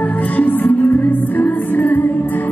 Счастливая сказка,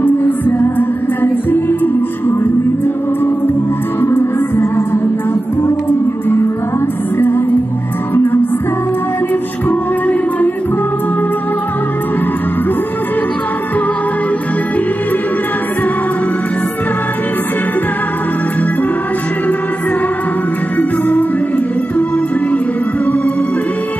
не заходи в школьный дом.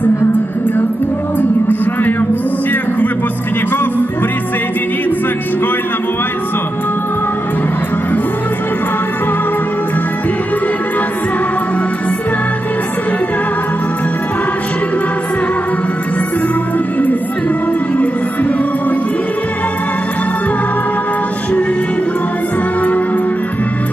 怎么能过？